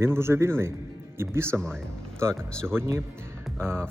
Він божевільний і біса має. Так, сьогодні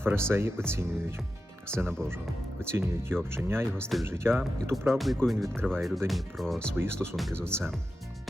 фарисеї оцінюють Сина Божого, оцінюють його вчення, його стиль життя і ту правду, яку він відкриває людині про свої стосунки з Отцем.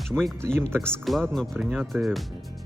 Чому їм так складно прийняти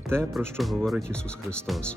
те, про що говорить Ісус Христос?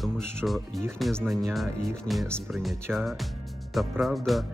Тому що їхнє знання, їхнє сприйняття та правда,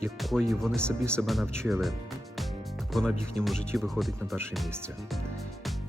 якої вони собі себе навчили, вона в їхньому житті виходить на перше місце.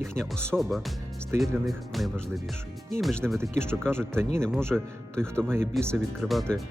Їхня особа стає для них найважливішою. І між ними такі, що кажуть, та ні, не може той, хто має біса, відкривати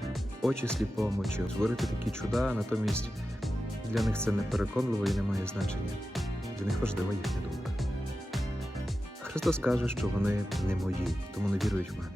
очі сліпому чи творити такі чуда, натомість для них це не переконливо і не має значення. Для них важлива їхня думка. Христос каже, що вони не мої, тому не вірують в мене.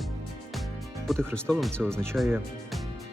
Бути Христовим це означає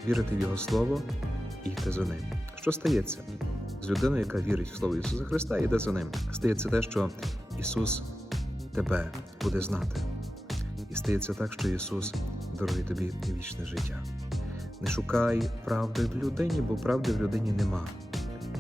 вірити в Його Слово і йти за ним. Що стається з людиною, яка вірить в Слово Ісуса Христа і йде за ним? Стається те, що Ісус тебе буде знати. І стається так, що Ісус дарує тобі вічне життя. Не шукай правди в людині, бо правди в людині нема.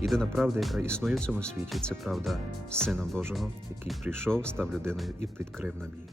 Єдина правда, яка існує в цьому світі, це правда Сина Божого, який прийшов, став людиною і відкрив нам її.